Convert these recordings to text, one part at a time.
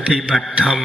ปฏิบัติธรรม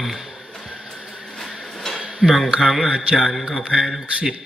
บางครั้งอาจารย์ก็แพ้ลูกศิษย์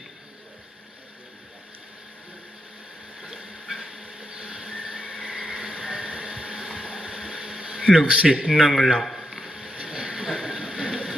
ลูกศิษย์นั่งหลับ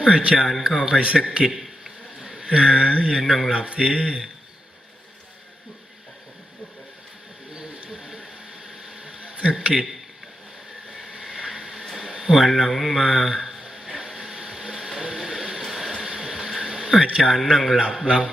อาจารย์ก็ไปสะกิดเอออย่านั่งหลับสิสะกิด วันหลังมา อาจารย์นั่งหลับแล้ว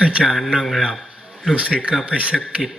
อาจารย์นั่งหลับ ลูกศิษย์ก็ไปสะกิด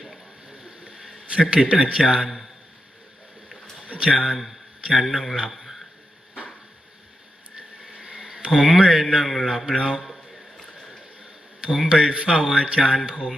สะกิดอาจารย์ อาจารย์อาจารย์นั่งหลับ ผมไม่นั่งหลับแล้ว ผมไปเฝ้าอาจารย์ผม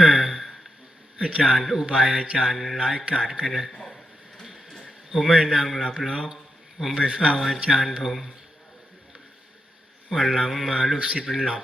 อ่า อาจารย์ อุบายอาจารย์ร้ายกาจกันนะผมไม่นั่งหลับหรอก ผมไปเฝ้าอาจารย์ผม วันหลังมาลูกศิษย์มันหลับ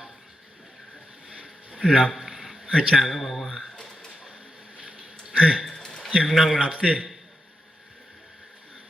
หลับ อาจารย์ก็บอกว่าเฮ้ยยังนั่งหลับสิ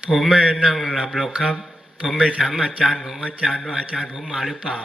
ผมไม่นั่งหลับหรอกครับ ผมไปถามอาจารย์ของอาจารย์ว่าอาจารย์ผมมาหรือเปล่า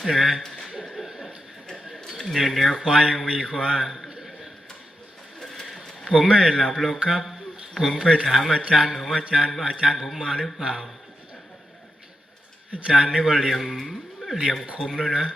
ใช่ไหม เหนี่ยเหนือควายยังมีควาผมไม่หลับหรอกครับ ผมไปถามอาจารย์ของอาจารย์ว่าอาจารย์ผมมาหรือเปล่า อาจารย์นี่ก็เหลี่ยมเหลี่ยมคมแล้วนะ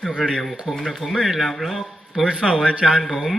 นี่ก็เหลี่ยมคมนะผมไม่หลับหรอกผมไปเฝ้าอาจารย์ผม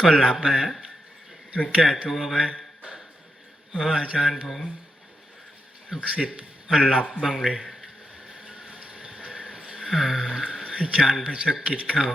ก็หลับไปแล้วต้องแก้ตัวไปเพราะว่าอาจารย์ผมลูกศิษย์มันหลับบ้างเลยอ่า อาจารย์ไปสะกิดเขา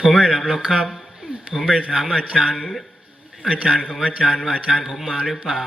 ผมไม่หลับหรอกครับ ผมไปถามอาจารย์ อาจารย์ของอาจารย์ว่าอาจารย์ผมมาหรือเปล่า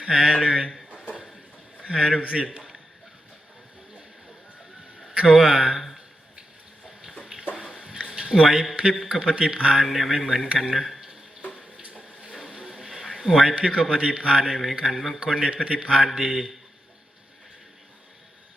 แพ้เลยแพ้ลูกศิษย์เขาว่าไหวพริบกับปฏิพานเนี่ยไม่เหมือนกันนะไหวพริบกับปฏิพานเนี่ยเหมือนกัน บางคนในปฏิพานดี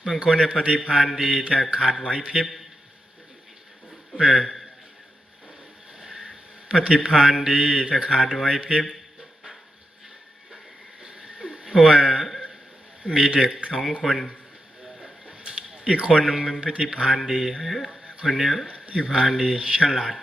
บางคนในปฏิพานดีแต่ขาดไหวพริบเออปฏิพานดีแต่ขาดไหวพริบเพราะว่ามีเด็กสองคน อีกคนหนึงเป็นปฏิพานดีคนเนี้ยปฏิพานดีฉลาด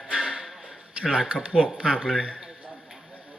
ฉลาดกับพวกมากเลย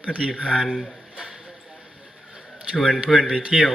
ปฏิพานชวนเพื่อนไปเที่ยว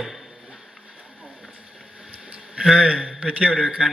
เฮ้ยไปเที่ยวด้วยกัน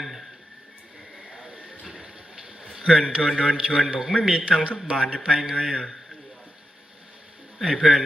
เพื่อนโดนโดนชวนบอกไม่มีตังค์สักบาทจะไปไงอะไอ้เพื่อน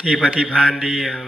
ที่ปฏิพานดีอะ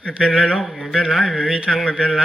ไม่เป็นไรหรอกไม่เป็นไรไม่มีตังค์ไม่เป็นไร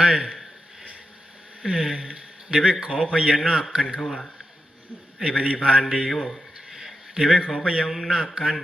เอ้ยเดี๋ยวไปขอพญานาคกันเขาว่าไอ้ปฏิพานดีเขาบอกเดี๋ยวไปขอพญานาคกัน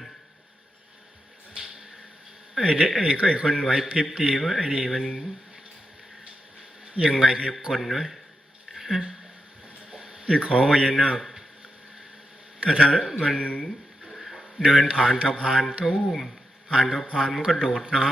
ไอ้เด็กไอ้ก็ไอ้คนไหวพริบดีว่าไอ้นี่มัน ยังไงเก็บกลไว้ที่ขอพญานาคแต่ถ้ามันเดินผ่านสะพานตู้มผ่านสะพานมันก็โดดน้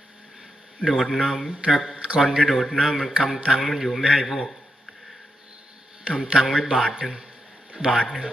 ำโดดน้ำแต่ก่อนจะโดดน้ำมันกำตังมันอยู่ไม่ให้พวกกำตังไว้บาทหนึ่งบาทหนึ่ง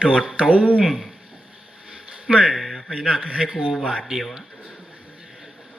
โดดตู้มแม่ พญานาคให้กูบาทเดียวอะ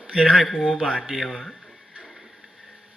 พญานาคให้กูบาทเดียวอะ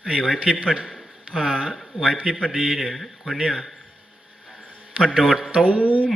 ไอ้ไหวพิบพะพาไหวพิบดีเนี่ย คนเนี้ยพอโดดตูม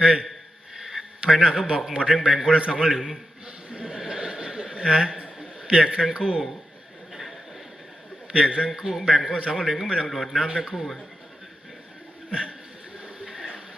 เฮ้ยพญานาคก็บอกหมดทั้งแบ่งคนละสองหลึงนะเปียกทั้งคู่ เปียกทั้งคู่ แบ่งคนสองหลึงก็ไม่ต้องโดดน้ำทั้งคู่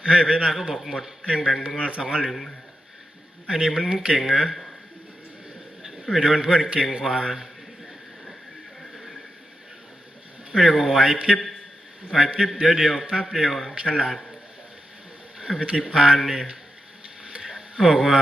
เฮ้ยพญานาคก็บอกหมดแห่งแบ่งมึงละสองหลึง อันนี้มันเก่งเหรอไปโดนเพื่อนเก่งกว่าเรียกว่าไหวพริบไหวพริบเดี๋ยวเดียวแป๊บเดียวฉลาดปฏิพานเนี่ยบอกว่า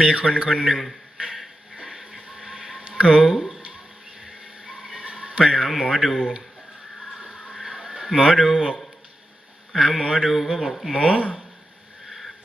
มีคนคนหนึ่งเขาไปหาหมอดู หมอดูบอกหาหมอดูก็บอกหมอ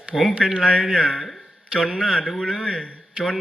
ผมเป็นไรเนี่ย จนหน้าดูเลย จน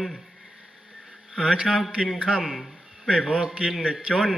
หาเช้ากินค่ำไม่พอกินเนะจน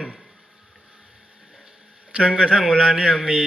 จนกระทั่งเวลาเนี่ยมี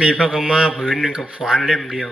มีพระกำมาผืนหนึ่งกับฝานเล่มเดียว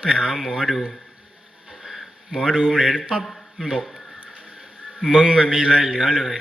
ไปหาหมอดู หมอดูเห็นปั๊บมันบอก มึงไม่มีอะไรเหลือเลย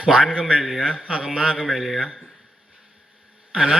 ขวานก็ไม่เหลือผ้ากำมาก็ไม่เหลือ อะไร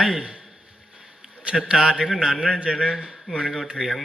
ชะตาถึงขนาดนั้นจะเลยมันก็เถียง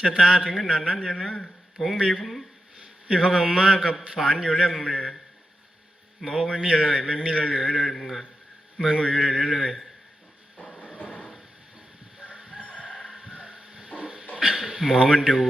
ชะตาถึงขนาดนั้นจะเลยผมมีมีผ้ากำมากับฝานอยู่เล่มเลยหมอไม่มีเลย ไม่มีอะไรเหลือเลยมึงอะมึงไม่มีอะไรเหลือเลยหมอมันดู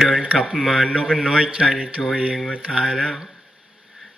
เดินกลับมานกน้อยใจในตัวเองว่าตายแล้ว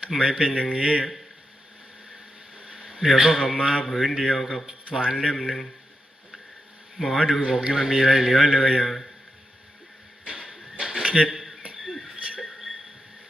ทำไมเป็นอย่างนี้เหลือก็กับมาผืนเดียวกับฝานเล่มหนึ่งหมอดูบอกยังไม่มีอะไรเหลือเลยอะคิด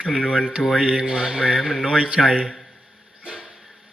คำนวณตัวเองว่าแหมมันน้อยใจ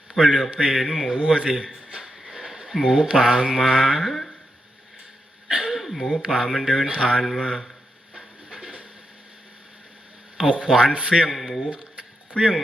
พอเหลือไปเห็นหมูก็สิหมูป่ามา หมูป่ามันเดินผ่านมา เอาขวานเฟี้ยงหมู เฟี้ยง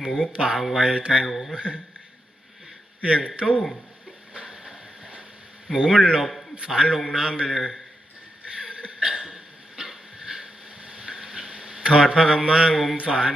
หมูป่าไวใจโหงเฟี้ยงตู้มหมูมันหลบฝานลงน้ำไปเลย ถอดพระกำมางมฝาน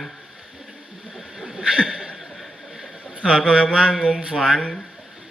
ถอดพระกำมางมฝาน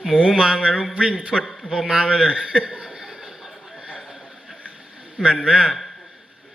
หมูมาไงมันวิ่งพุดพอมาไปเลยแม่นไหม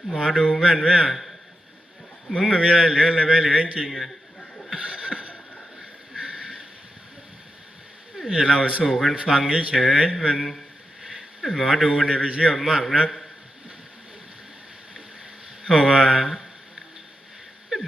หมอดูแม่นไหม มึงไม่มีอะไรเหลือเลยไม่เหลือจริงๆอะเราสู่กันฟังเฉยมันหมอดูเนี่ยไปเชื่อมากนักเพราะว่า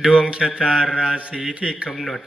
ดวงชะตาราศีที่กำหนด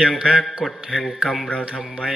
ยังแพ้กฎแห่งกรรมเราทำไว้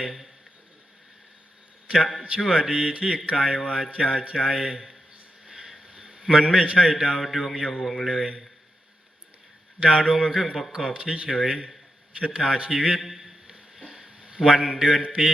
จะชั่วดีที่กายวาจาใจ มันไม่ใช่ดาวดวงอย่าห่วงเลย ดาวดวงมันเครื่องประกอบเฉยๆชะตาชีวิต วันเดือนปี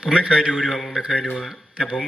ผมไม่เคยดูดวงไม่เคยดู แต่ผม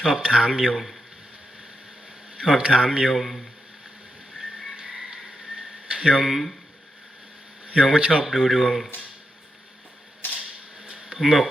ชอบถามโยม ชอบถามโยมโยมโยมก็ชอบดูดวง ผมบอก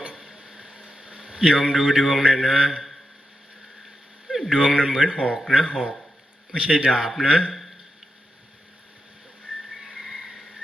โยมดูดวงเนี่ยนะ ดวงนั้นเหมือนหอกนะหอก ไม่ใช่ดาบนะ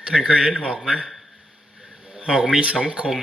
ท่านเคยเห็นหอกไหมหอกมีสองคม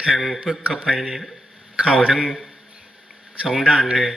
แทงปึ๊กเข้าไปเนี่ย เข่าทั้งสองด้านเลย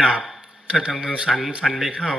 ดาบถ้าทางทางสันฟันไม่เข้า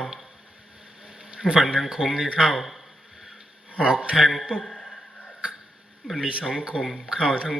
ฟันทางคมไม่เข้า หอกแทงปุ๊บมันมีสองคมเข้าทั้ง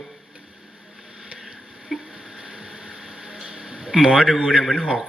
หมอดูเนี่ยเหมือนหอก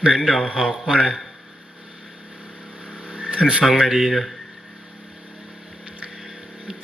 เหมือนดอกหอกเพราะอะไร ท่านฟังมาดีนะ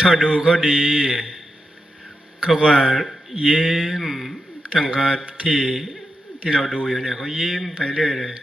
ถ้าดูเขาดี เขาก็ยิ้มตั้งแต่ที่ที่เราดูอยู่เนี่ยเขายิ้มไปเรื่อยเลย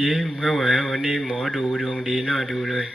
ยิ้มเข้ามาวันนี้หมอดูดวงดีน่าดูเลย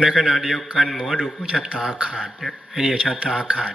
ในขณะเดียวกันหมอดูก็ชะตาขาดเนี่ยไอ้นี่ชะตาขาด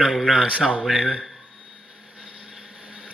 นั่งหน้าเศร้าเลย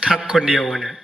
ทักคนเดียวอะเนี่ย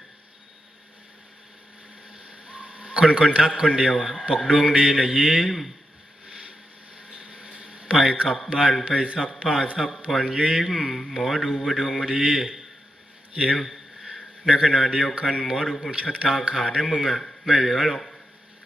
คนคนทักคนเดียวอะบอกดวงดีนี่ยยิ้ม ไปกลับบ้านไปซักผ้าซักผ่อนยิ้ม หมอดูว่าดวงมาดี ยิ้ม ในขณะเดียวกัน หมอดูคนชะตาขาดนะมึงอะ ไม่เหลือหรอก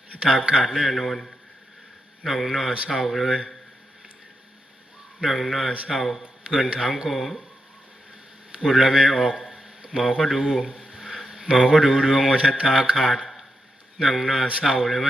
ชะตาขาดแน่นอนนั่งหน้าเศร้าเลยนั่งหน้าเศร้า เพื่อนถามก็พูดอะไรไม่ออก หมอก็ดู หมอก็ดูดวงว่าชะตาขาดนั่งหน้าเศร้าเลยไหม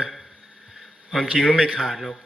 ความจริงก็ไม่ขาดหรอก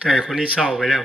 แต่คนนี้เศร้าไปแล้ว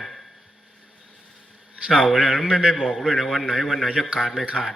เศร้าไปแล้วแล้วไม่ไม่บอกด้วยนะวันไหน วันไหนจะขาดไม่ขาด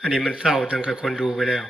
อันนี้มันเศร้าตั้งแต่คนดูไปแล้ว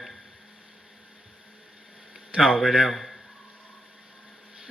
เศร้าไปแล้ว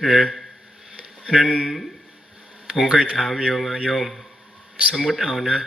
เออนั้นผมเคยถามโยมว่าโยม สมมติเอานะ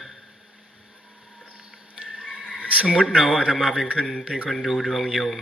สมมติเราอาตมาเป็นคนเป็นคนดูดวงโยม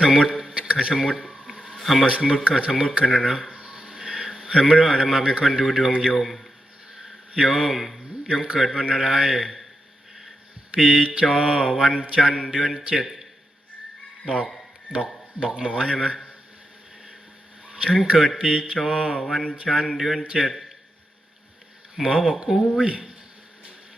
สมมติก็สมมติเอามาสมมติก็สมมติกันนะเนาะสมมติว่าอาตมาเป็นคนดูดวงโยม โยมโยมเกิดวันอะไร ปีจอวันจันทร์เดือนเจ็ดบอกบอกบอกหมอใช่ไหม ฉันเกิดปีจอ วันจันทร์เดือนเจ็ดหมอบอกอุ้ย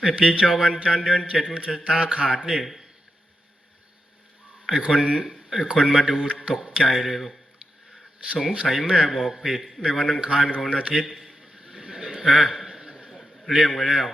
ไอปีจอวันจันทร์เดือนเจ็ดมันจะตาขาดนี่ไอคนไอคนมาดูตกใจเลยบอกสงสัยแม่บอกผิดในวันอังคารกับวันอาทิตย์นะเลี่ยงไว้แล้ว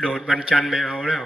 โดดวันจันทร์ไม่เอาแล้ว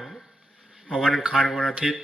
เอาวันอังคารกับวันอาทิตย์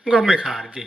มันก็ไม่ขาดดิ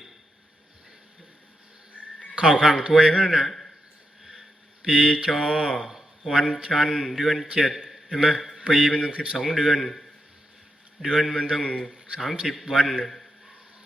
เข้าข้างตัวเองนั่นนะปีจอ วันจันทร์เดือนเจ็ดเห็นไหมปีมันต้องสิบสองเดือน เดือนมันต้องสามสิบวัน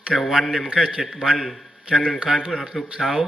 แต่วันเนี่ยมันแค่เจ็ดวัน จันทร์อังคารพุธหัสศุกร์เสาร์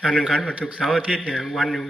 จันทร์อังคารพุธศุกร์เสาร์อาทิตย์เนี่ยวันอยู่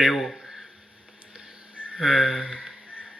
เร็วอ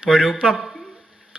พอดูปั๊บ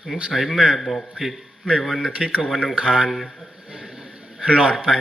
สงสัยแม่บอกผิด ไม่วันอาทิตย์ก็วันอังคารหลอดไป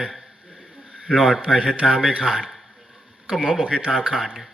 หลอดไปชะตาไม่ขาด ก็หมอบอกชะตาขาดเนี่ย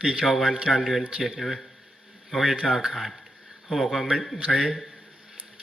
ปีชอวันจันทร์เดือนเจ็ดใช่ไหมหมอชะตาขาด เขาบอกว่าไม่ใส่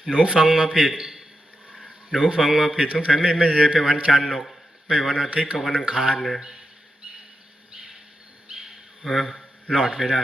หนูฟังมาผิด หนูฟังมาผิดสงสัยไม่ไม่ใช่ไปวันจันทร์หรอก ไม่วันอาทิตย์กับวันอังคารนะเออรอดไม่ได้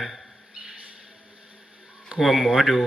กลัวหมอดู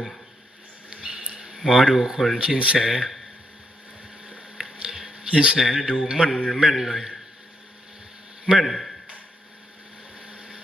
หมอดูคนชินแสชินแสดูมั่นแม่นเลย ม่น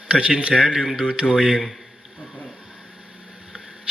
แต่ชินแสลืมดูตัวเอง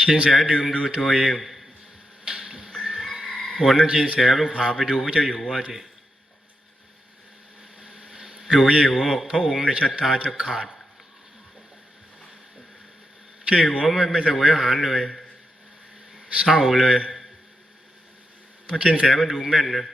ชินแสลืมดูตัวเองวันนั้นชินแสต้องพาไปดูพระเจ้าอยู่ว่าสิดูเยู่หัวบอกพระองค์ในชะตาจะขาดเจ้หัวไม่ไม่เสวยอาหารเลย เศร้าเลยพระชินแสมันดูแม่นนะ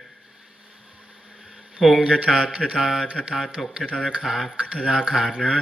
องค์จะตาจะตาจะตาตกจะตาขาดจะตาขาดนะ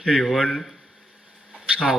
จ้าอยู่หัวเศร้า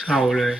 เศร้าเลย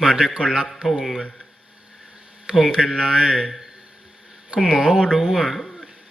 มาได้ก็รักพระองค์อะพระองค์เป็นไร ก็หมอก็ดูอะ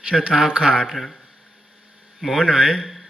ชะตาขาดอะหมอไหน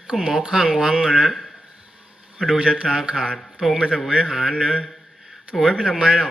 ก็หมอข้างวังอะนะก็ดูชะตาขาด พระองค์ไม่เสวยอาหารเลยเสวยไปทำไมเรา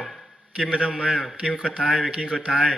กินไปทำไมเรากินก็ตายไม่กินก็ตาย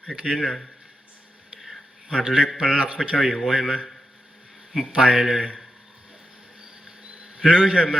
ไม่กินอะหมัดเล็กประลักพระเจ้าอยู่หัวเห็นไหมมันไปเลยรู้ใช่ไหม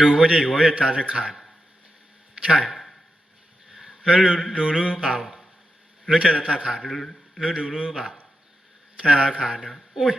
ดูว่าจะอยู่ว่าจะตาจะขาด ใช่ แล้วดูรู้หรือเปล่าหรือจะตาขาดหรือหรือดูรู้เปล่าจะตาขาดนะโอ้ย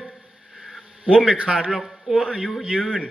หัวไม่ขาดหรอกหัวอายุยืน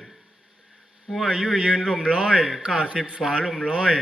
หัวอายุยืนร่มร้อยเก้าสิบฝาร่มร้อย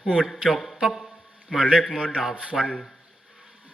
พูดจบปั๊บ มาเล็กมาดาบฟัน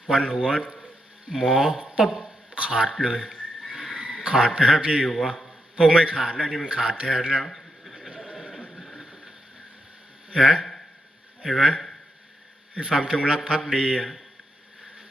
ฟันหัว หมอปั๊บขาดเลย ขาดไปฮะพี่อยู่วะพงไม่ขาดแล้วนี่มันขาดแทนแล้วเห็นไหมเห็นไหมไอ้ความจงรักภักดีอะ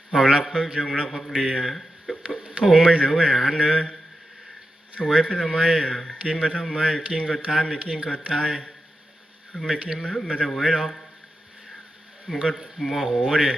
ความรักเพิ่งจงรักภักดีอะพระองค์ไม่ถือไว้หารเลยสวยไปทำไมอะกินไปทำไม กินก็ตายไม่กินก็ตายไม่กินมันมันจะสวยหรอก มันก็โมโหดิ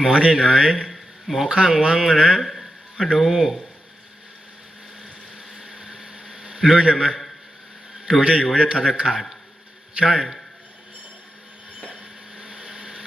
หมอที่ไหน หมอข้างวังนะก็ดูรู้ใช่ไหมดูจะอยู่จะตัดขาดใช่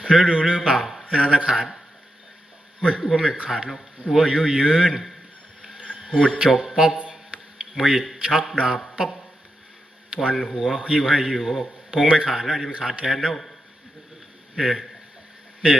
หรือดูหรือเปล่าจะตัดขาดเฮ้ยว่าไม่ขาดหรอกว่ายุยืนหูดจบป๊อบมีดชักดาบป๊อบ ฟันหัวหิ้วให้อยู่พงไม่ขาดแล้วนี่มันขาดแทนแล้วนี่นี่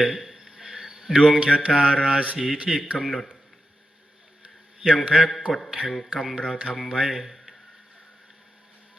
ดวงชะตาราศีที่กำหนด ยังแพ้กฎแห่งกรรมเราทำไว้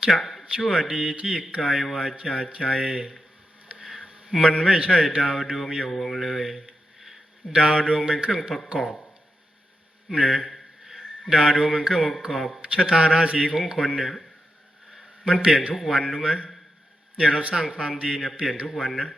จะชั่วดีที่กายวาจาใจ มันไม่ใช่ดาวดวงอย่าห่วงเลย ดาวดวงเป็นเครื่องประกอบเนะดาวดวงเป็นเครื่องประกอบชะตาราศีของคนเนี่ย มันเปลี่ยนทุกวันรู้ไหมอย่างเราสร้างความดีเนี่ย เปลี่ยนทุกวันนะ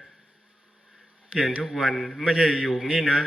เปลี่ยนทุกวันไม่ใช่อยู่นี่นะ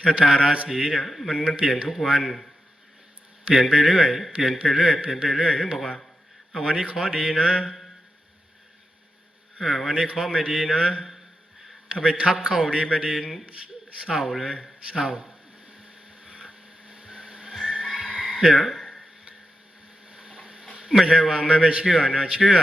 ชะตาราศีเนี่ยมันมันเปลี่ยนทุกวัน เปลี่ยนไปเรื่อย เปลี่ยนไปเรื่อยเปลี่ยนไปเรื่อยถึงบอกว่าเอาวันนี้เคาะดีนะอ่าวันนี้เคาะไม่ดีนะ ถ้าไปทักเข้าดีไม่ดีเศร้าเลย เศร้าเนี่ย ไม่ใช่ว่าไม่ไม่เชื่อนะเชื่อ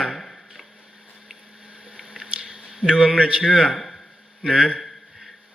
ดวงนะเชื่อนะ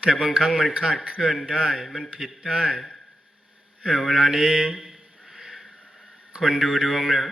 แต่บางครั้งมันคาดเคลื่อนได้ มันผิดได้เอ่เวลานี้ คนดูดวงเนี่ย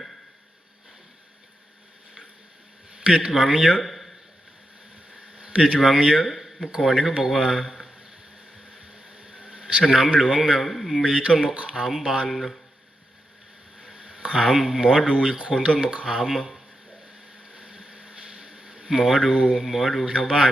ผิดหวังเยอะผิดหวังเยอะ เมื่อก่อนนี่เขาบอกว่า สนามหลวงเนี่ยมีต้นมะขามบานนะ ขามหมอดูคนต้นมะขามหมอดู หมอดูชาวบ้าน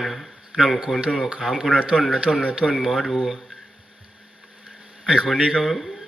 นั่งโคนต้นมะขามคนละต้นละต้นละต้นหมอดู ไอคนนี้ก็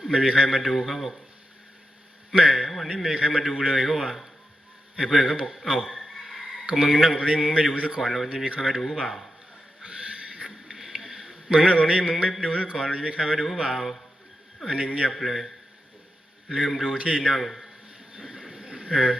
ไม่มีใครมาดูเขาบอกแหมวันนี้ไม่มีใครมาดูเลยเขาว่าไอ้เพื่อนเขาบอก เอา้าก็มึงนั่งตรงนี้มึงไม่ดูซะก่อนเราจะมีใครมาดูหรือเปล่ามึงนั่งตรงนี้มึงไม่ดูซะก่อนเราจะมีใครมาดูหรือเปล่าอันนี้เงียบเลย ลืมดูที่นั่ง เออ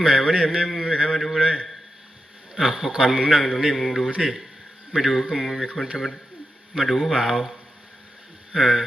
แหมวันนี้ไม่ไม่มีใครมาดูเลยอะพอก่อนมึงนั่งตรงนี้มึงดูที่ไม่ดูก็มึงมีคนจะมามาดูเปล่าเออ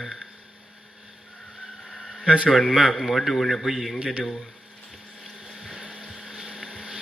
แล้วส่วนมากหมอดูเนี่ยผู้หญิงจะดู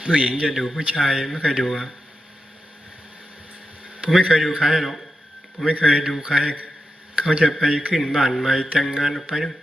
ผู้หญิงจะดูผู้ชายไม่เคยดูอะผมไม่เคยดูใครหรอกผมไม่เคยดูใคร เขาจะไปขึ้นบ้านใหม่แต่งงานออกไปนู่น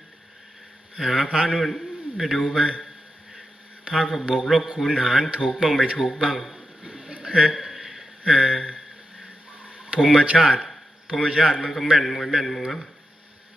หาพระนู่นไปดูไปพระก็บวกลบคูณหารถูกบ้างไม่ถูกบ้างเอเอพรมชาติพรมชาติมันก็แม่นมวยแม่นมึงแล้ว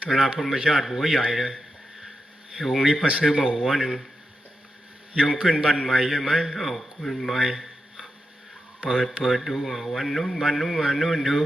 เวลาพรมชาติหัวใหญ่เลยไอ้องค์นี้พอซื้อมาหัวหนึ่งโยมขึ้นบ้านใหม่ใช่ไหมเอาขึ้นใหม่ เปิดเปิดดูวันนู้นวันนู้นวันนู้นดู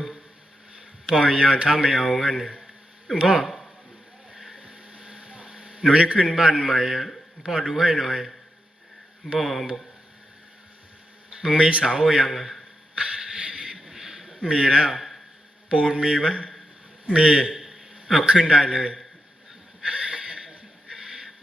พ่อยาถ้าไม่เอางั้นเนี่ยพ่อ หนูจะขึ้นบ้านใหม่อะพ่อดูให้หน่อยพ่อบอกมึงมีเสายังอะมีแล้ว ปูนมีไหมมีเอาขึ้นได้เลย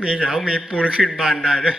มีเสามีปูนขึ้นบ้านได้เลย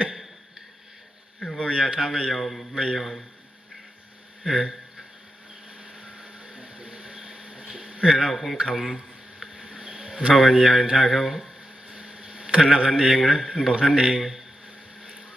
พ่อยาถ้าไม่ยอมไม่ยอม เออเวลาคงคำพระวัญญาณชาเขา ท่านเล่าท่านเองนะท่านบอกท่านเอง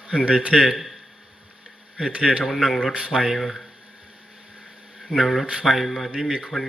ท่านไปเทศ ไปเทศเขานั่งรถไฟมานั่งรถไฟมาที่มีคน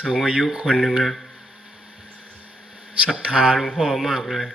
สูงอายุคนหนึ่งนะศรัทธาหลวงพ่อมากเลย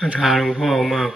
ศรัทธาหลวงพ่อมาก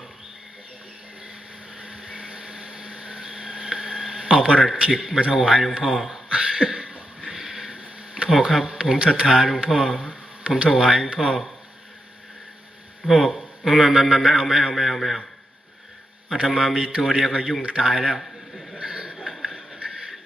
เอาประหลัดขิกมาถวายหลวงพ่อ พ่อครับ ผมศรัทธาหลวงพ่อ ผมถวายหลวงพ่อ พ่อบอกไม่ไม่ไม่ไม่เอาไม่เอาไม่เอาไม่เอาอาตมามีตัวเดียวก็ยุ่งตายแล้ว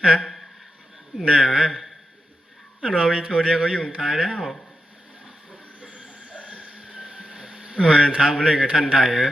อะแน่ไหมอาตมามีตัวเดียวก็ยุ่งตายแล้วมื่อท้าเล่นกับท่านได้เหรอ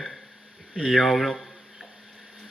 ยอมหรอก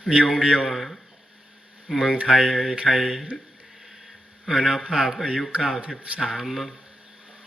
มีองค์เดียวเมืองไทยมีใครอนาภาพอายุเก้าสิบสาม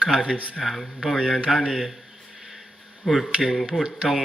เก้าสิบสามพ่อยันท่านี่ พูดเก่งพูดตรง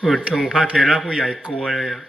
พูดตรงพระเถระผู้ใหญ่กลัวเลยอะ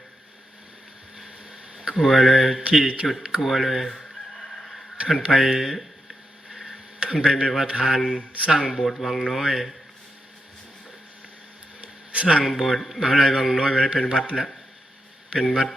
กลัวเลยจี้จุดกลัวเลย ท่านไปท่านไปเป็นประธานสร้างโบสถ์วังน้อย สร้างโบสถ์อะไรวังน้อยไว้เป็นวัดแล้วเป็นวัด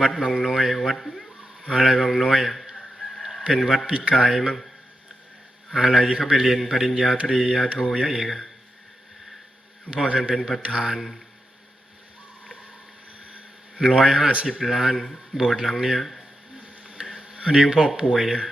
วัดบางน้อย วัดอะไรบางน้อยอะเป็นวัดปีกายมั้งอะไรที่เขาไปเรียนปริญญาตรียาโทยะเอกอะ พ่อท่านเป็นประธานร้อยห้าสิบล้าน โบสถ์หลังเนี้ยอันนี้พ่อป่วยเนี่ย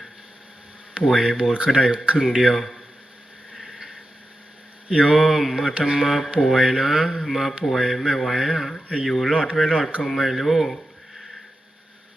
ป่วยโบสถ์ก็ได้ครึ่งเดียว โยมมาทำมาป่วยนะ มาป่วยไม่ไหวอะจะอยู่รอดไม่รอดก็ไม่รู้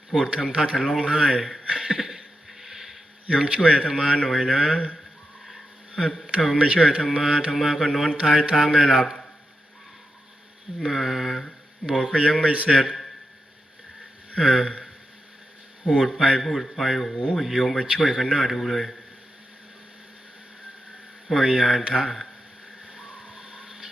พูดทำท่าจะร้องไห้โยมช่วยอาตมาหน่อยนะ ถ้าไม่ช่วยอาตมาอาตมาก็นอนตายตาไม่หลับมาบสถ์ก็ยังไม่เสร็จอพูดไปพูดไปโอ้โหโยมไปช่วยกันหน้าดูเลยวิญญาณท่า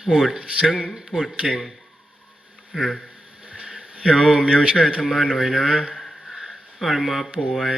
พูดซึ้งพูดเก่งโยมโยมช่วยอาตมาหน่อยนะอามาป่วย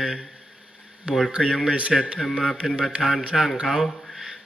บสถ์ก็ยังไม่เสร็จมาเป็นประธานสร้างเขา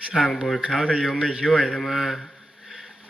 สร้างโบสถ์เขาแต่โยมไม่ช่วยอาตมา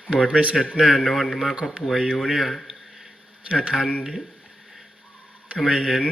โบสถ์ไม่เสร็จแน่นอนอาตมาก็ป่วยอยู่เนี่ย จะทันถ้าไมเห็น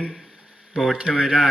โบสถ์จะไม่ได้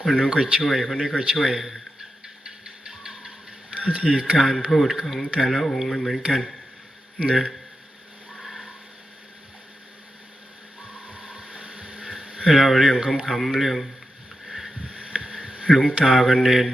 คนนู้นก็ช่วย คนนี้ก็ช่วยวิธีการพูดของแต่ละองค์ไม่เหมือนกันนะเราเรื่องคำๆเรื่องหลวงตากันเนน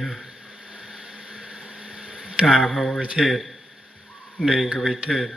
ตาเขาไปเทศเนนก็ไปเทศ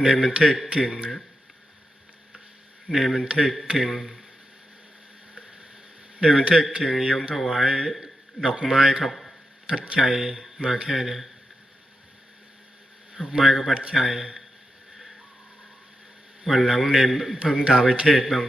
เนนมันเทศเก่งนะเนนมันเทศเก่งเนนมันเทศเก่งยมถวายดอกไม้กับปัจจัยมาแค่เนี้ยดอกไม้กับปัจจัย วันหลังเนนเพิ่งตาไปเทศบ้าง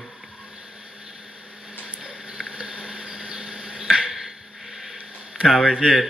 ตาไปเทศ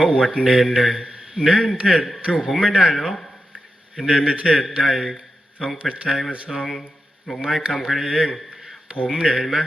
มาอวดเนนเลย เนนเทศถูกผมไม่ได้หรอกเนนไปเทศได้ซองปัจจัยมาซองดอกไม้กรรมกันเอง ผมเนี่ยเห็นไหม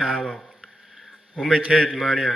ตาบอก ผมไปเทศมาเนี่ย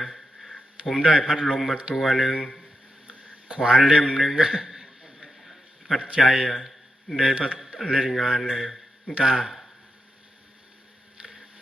ผมได้พัดลมมาตัวหนึ่งขวานเล่มหนึ่งปัจจัยอะในเล่นงานเลยตา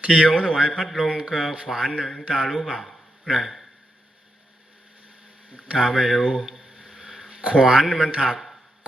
ที่โยงถวายพัดลมกับขวานนะตารู้เปล่าอะไร ตาไม่รู้ ขวานมันถัก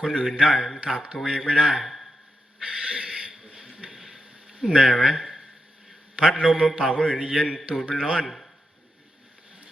คนอื่นได้ มันถักตัวเองไม่ได้แน่ไหมพัดลมมันเป่าคนอื่นเย็นตูดมันร้อน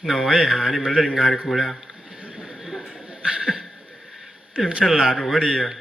หน้อยหานี่มันเล่นงานกูแล้วเต็มฉลาดหัวดีอะ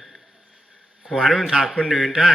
ขวานมันถากคนอื่นได้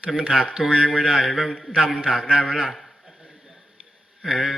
แต่มันถากตัวเองไม่ได้มันดำถากได้ไหมล่ะ เออ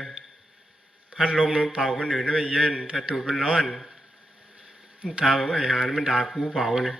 พัดลมมันเป่าคนอื่นนั่นไม่เย็น แต่ตูดมันร้อนตาบอกไอ้หานมันด่ากูเป่าเนี่ย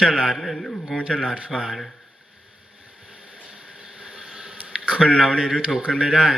ฉลาดคงฉลาดฝ่านะคนเราเนี่ยดูถูกกันไม่ได้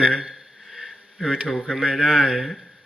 นะดูถูกกันไม่ได้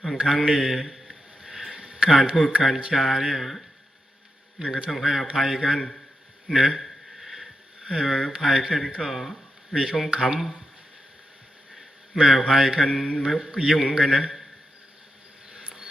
บางครั้งนี่การพูดการจาเนี่ย มันก็ต้องให้อภัยกันนะให้อภัยกันก็มีคงขำ ม่อภัยกันมันยุ่งกันนะ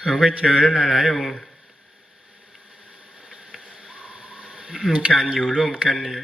เราก็เจอหลายๆองค์การอยู่ร่วมกันเนี่ย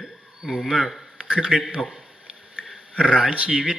หมู่มากคึกฤทธิ์บอกหลายชีวิต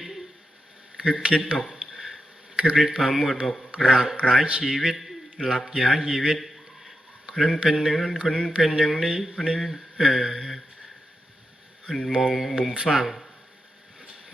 คือคิดบอกคือฤทธิ์ปาโมดบอกหลากหลายชีวิต หลักหยาชีวิต คนนั้นเป็นอย่างนั้นคนนั้นเป็นอย่างนี้คนนี้เออมันมองมุมฟัง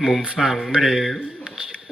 มุมฟังไม่ได้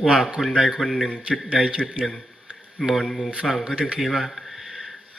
ว่าคนใดคนหนึ่ง จุดใดจุดหนึ่ง มองมุมฟังก็ต้องคิดว่า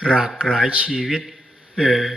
หลากหลายชีวิต เออ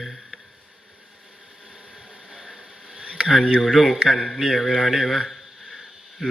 การอยู่ร่วมกันเนี่ยเวลาเนี่ยว่า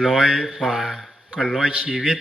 ร้อยฝ่าก็ร้อยชีวิต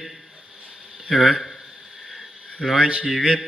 ใช่ไหมร้อยชีวิต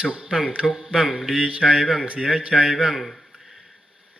สุขบ้างทุกบ้างดีใจบ้างเสียใจบ้าง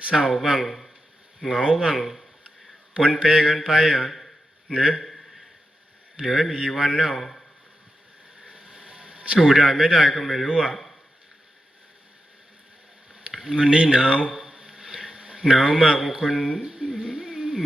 เศร้าบ้างเหงาบ้าง ปนเปกันไปอะเนะเหลือมีกี่วันแล้ว สู้ได้ไม่ได้ก็ไม่รู้อะวันนี้หนาว หนาวมากบางคน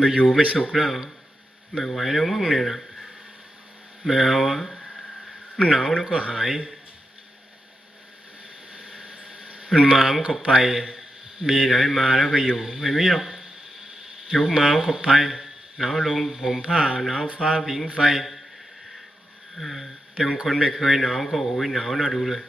มาอยู่ไม่สุขแล้วไม่ไหวแล้วมั้งเนี่ยนะไม่เอามันหนาวแล้วก็หาย มันมามันก็ไป มีไหนมาแล้วก็อยู่ ไม่มีหรอก เดี๋ยวมาก็ไป หนาวลมห่มผ้าหนาวฟ้าผิงไฟแต่บางคนไม่เคยหนาวก็โอ้ยหนาวน่าดูเลย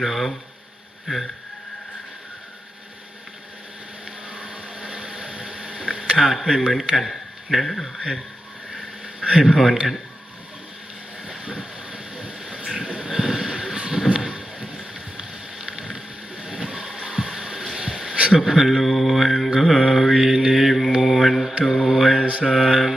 หนาวธาตุไม่เหมือนกัน นะให้ให้พรกันสุภโลงกวินิมวน ตัวสัม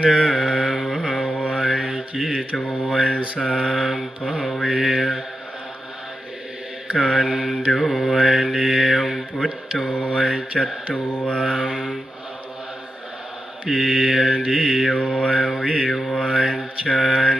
เนววัยจิตวันสัมภเวกันด้วยเนียมพุทธวยจัตตวังเปียดิโยวิวันจัน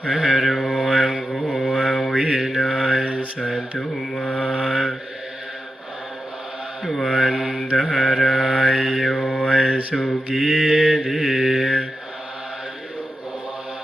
เวรวังกุวินัยสันตุมา วันตรายโยสุขีที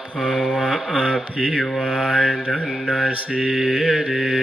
ภวะอภิวาทนาสีริ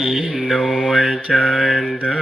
อินโนยจันตา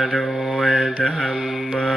รโยธรรมา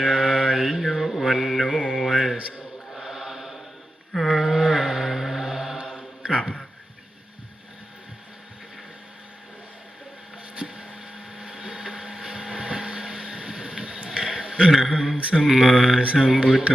ยายุวันโนสุขักลับ อหังสัมมาสัมพุทโธ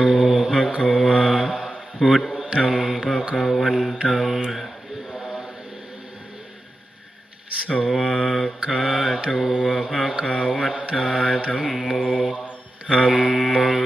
ภะคะวะพุทธังภะคะวันตัง สวากาโตภะคะวัตตาธัมโมธัมมัง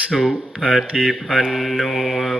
สุปฏิปันโน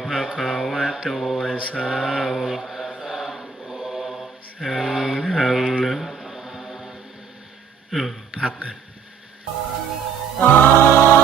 ภะคะวะโตสาวกสังฆังนะ พักกันอ